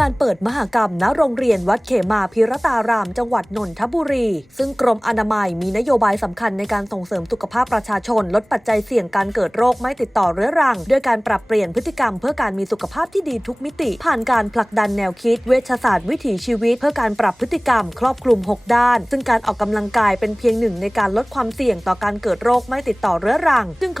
การเปิดมหกรรมณโรงเรียนวัดเขมาพิรตาราม จังหวัดนนทบุรี ซึ่งกรมอนามัยมีนโยบายสำคัญในการส่งเสริมสุขภาพประชาชน ลดปัจจัยเสี่ยงการเกิดโรคไม่ติดต่อเรื้อรัง ด้วยการปรับเปลี่ยนพฤติกรรมเพื่อการมีสุขภาพที่ดีทุกมิติ ผ่านการผลักดันแนวคิด เวชศาสตร์วิถีชีวิต เพื่อการปรับพฤติกรรม ครอบคลุม 6 ด้าน ซึ่งการออกกำลังกายเป็นเพียงหนึ่งในการลดความเสี่ยงต่อการเกิดโรคไม่ติดต่อเรื้อรัง จึงข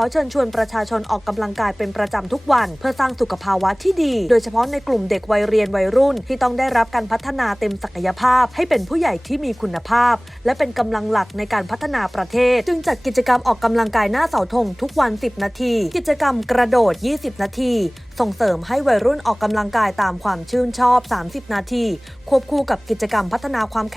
อเชิญชวนประชาชนออกกำลังกายเป็นประจำทุกวัน เพื่อสร้างสุขภาวะที่ดี โดยเฉพาะในกลุ่มเด็กวัยเรียนวัยรุ่นที่ต้องได้รับการพัฒนาเต็มศักยภาพ ให้เป็นผู้ใหญ่ที่มีคุณภาพ และเป็นกำลังหลักในการพัฒนาประเทศ จึงจัดกิจกรรมออกกำลังกายหน้าเสาธงทุกวัน 10 นาที กิจกรรมกระโดด 20 นาที ส่งเสริมให้วัยรุ่นออกกำลังกายตามความชื่นชอบ 30 นาที ควบคู่กับกิจกรรมพัฒนาความแ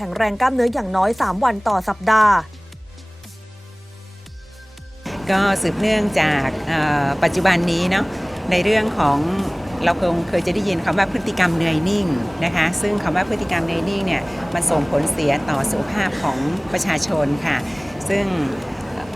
ข็งแรงกล้ามเนื้ออย่างน้อย 3 วันต่อสัปดาห์ก็สืบเนื่องจากปัจจุบันนี้เนาะในเรื่องของ เราคงเคยจะได้ยินคำว่าพฤติกรรมเหนื่อยนิ่งนะคะ ซึ่งคำว่าพฤติกรรมเหนื่อยนิ่งเนี่ยมันส่งผลเสียต่อสุขภาพของประชาชนค่ะ ซึ่ง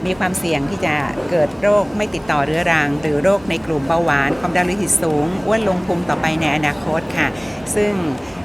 มีความเสี่ยงที่จะเกิดโรคไม่ติดต่อเรื้อรัง หรือโรคในกลุ่มเบาหวานความดันโลหิตสูงอ้วนลงพุงต่อไปในอนาคตค่ะ ซึ่ง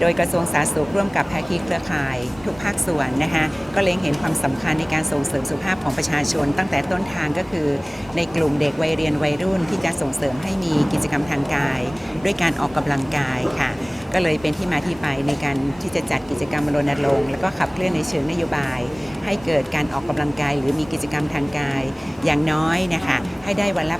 โดยกระทรวงสาธารณสุขร่วมกับภาคีเครือข่าย ทุกภาคส่วนนะคะก็เล็งเห็นความสำคัญในการส่งเสริมสุขภาพของประชาชน ตั้งแต่ต้นทางก็คือ ในกลุ่มเด็กวัยเรียนวัยรุ่นที่จะส่งเสริมให้มีกิจกรรมทางกาย ด้วยการออกกำลังกายค่ะ ก็เลยเป็นที่มาที่ไปในการที่จะจัดกิจกรรมรณรงค์แล้วก็ขับเคลื่อนในเชิงนโยบาย ให้เกิดการออกกำลังกาย หรือมีกิจกรรมทางกาย อย่างน้อยนะคะให้ได้วันละ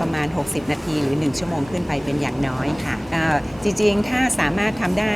ประมาณ 60 นาที หรือ 1 ชั่วโมงขึ้นไปเป็นอย่างน้อยค่ะจริงๆ ถ้าสามารถทำได้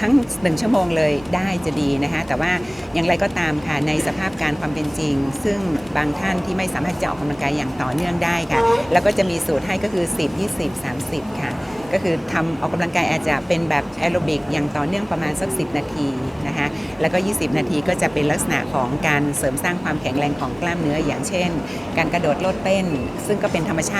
ทั้ง 1 ชั่วโมงเลยได้จะดีนะคะแต่ว่าอย่างไรก็ตามค่ะในสภาพการความเป็นจริง ซึ่งบางท่านที่ไม่สามารถจะออกกำลังกายอย่างต่อเนื่องได้ค่ะ แล้วก็จะมีสูตรให้ก็คือ 10 20 30 ค่ะ ก็คือทำออกกำลังกายอาจจะเป็นแบบแอโรบิกอย่างต่อเนื่องประมาณสัก 10 นาทีนะคะแล้วก็ 20 นาทีก็จะเป็นลักษณะของการเสริมสร้างความแข็งแรงของกล้ามเนื้ออย่างเช่น การกระโดดโลดเต้น ซึ่งก็เป็นธรรมชา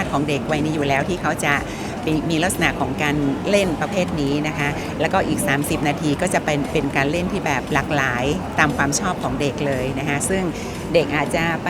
ติของเด็กวัยนี้อยู่แล้วที่เขาจะมีลักษณะของการเล่นประเภทนี้นะคะ แล้วก็อีก 30 นาทีก็จะเป็นเป็นการเล่นที่แบบหลากหลายตามความชอบของเด็กเลยนะคะ ซึ่งเด็กอาจจะไป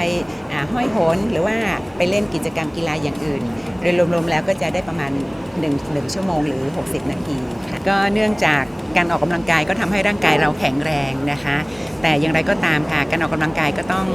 ห้อยโหนหรือว่าไปเล่นกิจกรรมกีฬาอย่างอื่น โดยรวมๆแล้วก็จะได้ประมาณ1 1ชั่วโมงหรือ 60 นาทีค่ะก็เนื่องจากการออกกำลังกายก็ทำให้ร่างกายเราแข็งแรงนะคะ แต่อย่างไรก็ตามค่ะการออกกำลังกายก็ต้อง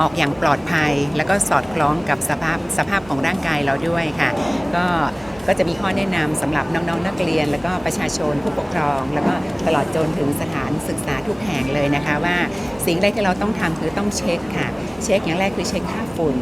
ออกอย่างปลอดภัย แล้วก็สอดคล้องกับสภาพสภาพของร่างกายเราด้วยค่ะ ก็ ก็จะมีข้อแนะนำสำหรับน้องๆนักเรียน แล้วก็ประชาชนผู้ปกครอง แล้วก็ตลอดจนถึงสถานศึกษาทุกแห่งเลยนะคะ ว่าสิ่งแรกที่เราต้องทำคือต้องเช็คค่ะ เช็คอย่างแรกคือเช็คค่าฝุ่น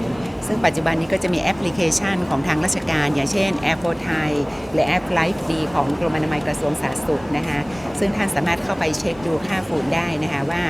ซึ่งปัจจุบันนี้ก็จะมีแอปพลิเคชันของทางราชการ อย่างเช่นแอปโฟไทยและแอปไลฟ์ดีของกรมอนามัยกระทรวงสาธารณสุขนะคะ ซึ่งท่านสามารถเข้าไปเช็คดูค่าฝุ่นได้นะคะว่า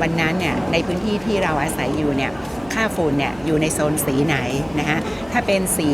วันนั้นเนี่ยในพื้นที่ที่เราอาศัยอยู่เนี่ยค่าฝุ่นเนี่ยอยู่ในโซนสีไหนนะคะถ้าเป็นสี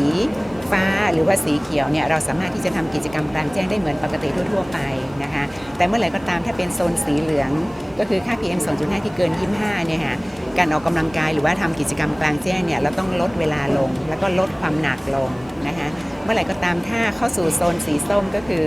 ฟ้าหรือว่าสีเขียวเนี่ยเราสามารถที่จะทำกิจกรรมกลางแจ้งได้เหมือนปกติทั่วๆไปนะคะแต่เมื่อไหร่ก็ตามถ้าเป็นโซนสีเหลือง ก็คือค่า PM 2.5 ที่เกิน 25 เนี่ยค่ะการออกกำลังกายหรือว่าทำกิจกรรมกลางแจ้งเนี่ยเราต้องลดเวลาลง แล้วก็ลดความหนักลงนะคะเมื่อไหร่ก็ตามถ้าเข้าสู่โซนสีส้มก็คือ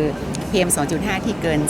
PM 2.5 ที่เกิน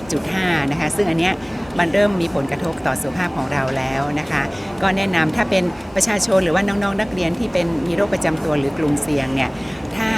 37.5 นะคะ ซึ่งอันเนี้ยมันเริ่มมีผลกระทบต่อสุขภาพของเราแล้วนะคะ ก็แนะนำถ้าเป็นประชาชนหรือว่าน้องๆ นักเรียนที่เป็นมีโรคประจำตัวหรือกลุ่มเสี่ยงเนี่ยถ้า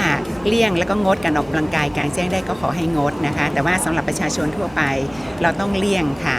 เลี่ยงแล้วก็งดการออกกำลังกายกลางแจ้งได้ก็ขอให้งดนะคะ แต่ว่าสำหรับประชาชนทั่วไปเราต้องเลี่ยงค่ะ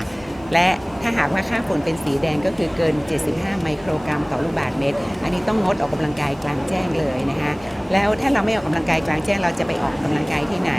และ ถ้าหากว่าค่าฝุ่นเป็นสีแดงก็คือเกิน 75 ไมโครกรัมต่อลูกบาศก์เมตร อันนี้ต้องงดออกกำลังกายกลางแจ้งเลยนะคะแล้วถ้าเราไม่ออกกำลังกายกลางแจ้งเราจะไปออกกำลังกายที่ไหน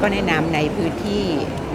ก็แนะนำในพื้นที่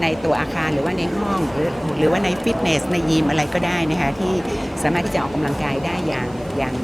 ในตัวอาคารหรือว่าในห้อง หรือหรือว่าในฟิตเนสในยิมอะไรก็ได้นะคะที่สามารถที่จะออกกำลังกายได้อย่างอย่าง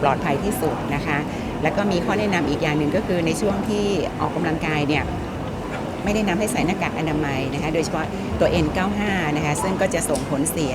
ปลอดภัยที่สุดนะคะ แล้วก็มีข้อแนะนำอีกอย่างหนึ่งก็คือในช่วงที่ออกกำลังกายเนี่ย ไม่ได้นำให้ใส่หน้ากากอนามัยนะคะโดยเฉพาะตัว N95 นะคะซึ่งก็จะส่งผลเสีย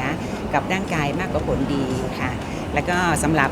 กับร่างกายมากกว่าผลดีค่ะ แล้วก็สำหรับ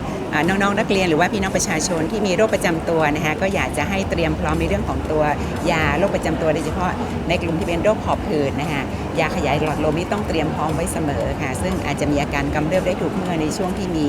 น้องๆนักเรียนหรือว่าพี่น้องประชาชนที่มีโรคประจำตัวนะคะก็อยากจะให้เตรียมพร้อมในเรื่องของตัวยาโรคประจำตัวโดยเฉพาะในกลุ่มที่เป็นโรคหอบหืดนะคะยาขยายหลอดลมนี่ต้องเตรียมพร้อมไว้เสมอค่ะ ซึ่งอาจจะมีอาการกำเริบได้ทุกเมื่อในช่วงที่มี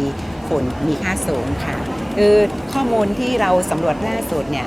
ฝุ่นมีค่าสูงค่ะคือข้อมูลที่เราสำรวจล่าสุดเนี่ย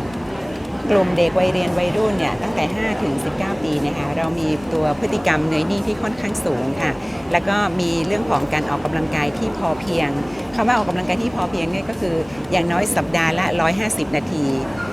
กลุ่มเด็กวัยเรียนวัยรุ่นเนี่ยตั้งแต่ 5 ถึง 19 ปีนะคะเรามีตัวพฤติกรรมเนยนิ่งที่ค่อนข้างสูงค่ะ แล้วก็มีเรื่องของการออกกำลังกายที่พอเพียงคำว่าออกกำลังกายที่พอเพียงเนี่ยก็คืออย่างน้อยสัปดาห์ละ 150 นาที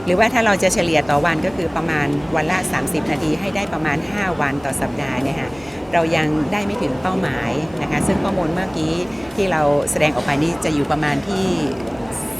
หรือว่าถ้าเราจะเฉลี่ยต่อวันก็คือประมาณวันละ 30 นาที ให้ได้ประมาณ 5 วันต่อสัปดาห์เนี่ยค่ะเรายังได้ไม่ถึงเป้าหมายนะคะซึ่งข้อมูลเมื่อกี้ที่เราแสดงออกไปนี่จะอยู่ประมาณที่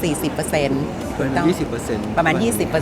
40%เกินต้องยี่สิบเปอร์เซ็นต์ประมาณ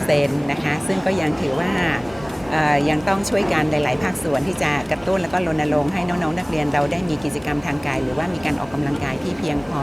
20%นะคะซึ่งก็ยังถือว่าเอ่อยังต้องช่วยกันหลาย ๆ ภาคส่วนที่จะกระตุ้นแล้วก็รณรงค์ให้น้อง ๆ นักเรียนเราได้มีกิจกรรมทางกาย หรือว่ามีการออกกำลังกายที่เพียงพอ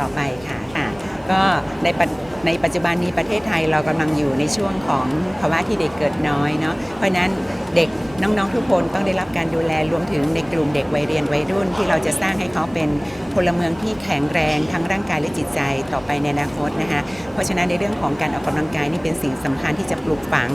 ต่อไปค่ะอะก็ในปัจ ในปัจจุบันนี้ประเทศไทยเรากำลังอยู่ในช่วงของภาวะที่เด็กเกิดน้อยเนาะเพราะฉะนั้นเด็กน้องๆทุกคนต้องได้รับการดูแลรวมถึงในกลุ่มเด็กวัยเรียนวัยรุ่น ที่เราจะสร้างให้เขาเป็นพลเมืองที่แข็งแรงทั้งร่างกายและจิตใจต่อไปในอนาคตนะคะเพราะฉะนั้นในเรื่องของการออกกำลังกายนี่เป็นสิ่งสำคัญที่จะปลูกฝัง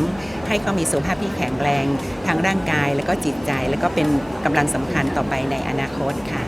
ให้เขามีสุขภาพที่แข็งแรงทั้งร่างกายแล้วก็จิตใจ แล้วก็เป็นกำลังสำคัญต่อไปในอนาคตค่ะ